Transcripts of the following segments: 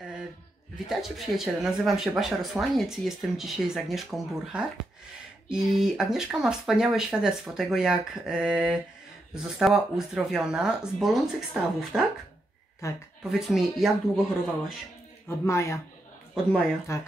E, Witajcie przyjaciele, nazywam się Basia Rosłaniec i jestem dzisiaj z Agnieszką Burchardt. I Agnieszka ma wspaniałe świadectwo tego, jak e, została uzdrowiona z bolących stawów, tak? Tak, Powiedz mi, jak długo chorowałaś? od maja, Od maja. tak.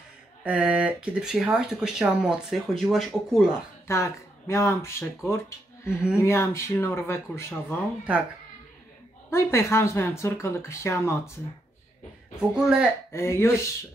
E, kiedy przyjechałaś do Kościoła Mocy, chodziłaś o kulach. Tak, miałam przykurcz i Mhm. miałam silną rwę kulszową. Tak. No i pojechałam z moją córką do kościoła mocy. W ogóle, E, Już, e,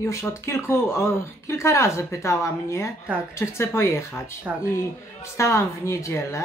już od kilku, o, kilka razy pytała mnie, tak. czy chcę pojechać. Tak. I wstałam w niedzielę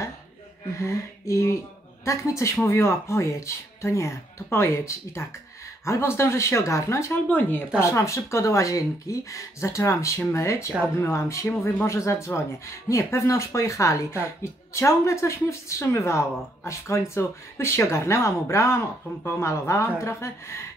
Mhm. i tak mi coś mówiła, pojedź. To nie, to pojedź. I tak, albo zdążę się ogarnąć, albo nie. Tak. Poszłam szybko do łazienki, zaczęłam się myć, Tak. obmyłam się, mówię, może zadzwonię. Nie, pewno już pojechali. Tak. I ciągle coś mnie wstrzymywało. Aż w końcu już się ogarnęłam, ubrałam, pom- pomalowałam Tak. trochę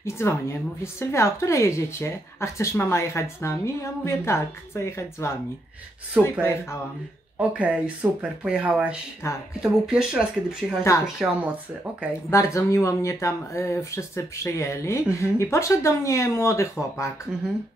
i dzwonię. Mówię, Sylwia, o której jedziecie? A chcesz mama jechać z nami? Ja mówię, tak, chcę jechać z wami. No i Super. pojechałam. Okej, super, pojechałaś. Tak. I to był pierwszy raz, kiedy przyjechałaś Tak. do Kościoła Mocy. Okej. Bardzo miło mnie tam y, wszyscy przyjęli. Mhm. I podszedł do mnie młody chłopak Mhm.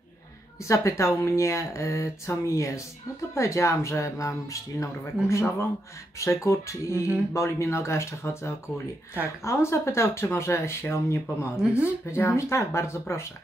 i zapytał mnie, y, co mi jest. No to powiedziałam, że mam ślilną rwę kurczową, przykurcz i Mhm. boli mnie noga, jeszcze chodzę o kuli. Tak. A on zapytał, czy może się o mnie pomodlić. Mhm, Powiedziałam, mhm. że tak, bardzo proszę.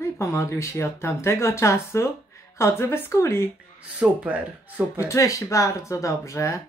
No i pomodlił się i od tamtego czasu chodzę bez kuli. Super, I super. czuję się bardzo dobrze.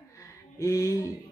I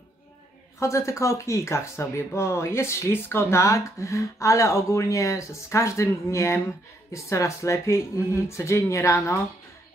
chodzę tylko o kijkach sobie, bo jest ślisko, tak, Mhm. ale ogólnie z każdym dniem jest coraz lepiej i Mhm. codziennie rano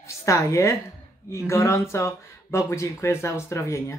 wstaję i Mhm. gorąco Bogu dziękuję za uzdrowienie.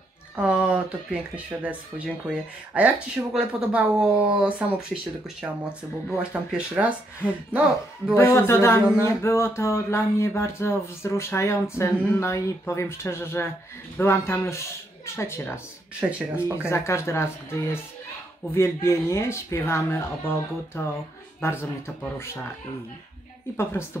O, to piękne świadectwo, dziękuję. A jak Ci się w ogóle podobało samo przyjście do Kościoła Mocy? Bo byłaś tam pierwszy raz. No, byłaś Było to, dla mnie, było to dla mnie bardzo wzruszające. Mhm. No i powiem szczerze, że byłam tam już trzeci raz. Trzeci raz, I okej. za każdy raz, gdy jest uwielbienie, śpiewamy o Bogu, to bardzo mnie to porusza i, i po prostu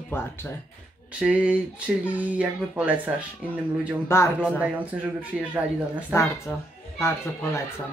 płaczę. Czy, czyli jakby polecasz innym ludziom Bardzo. oglądającym, żeby przyjeżdżali do nas, tak? Bardzo, bardzo polecam.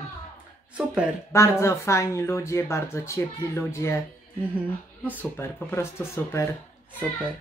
Super. Bardzo No. fajni ludzie, bardzo ciepli ludzie. Mhm. No super, po prostu super. Super.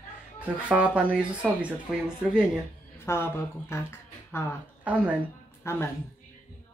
To chwała Panu Jezusowi za Twoje uzdrowienie. Chwała Bogu, tak. Chwała. Amen. Amen.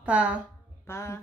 Pa. Pa.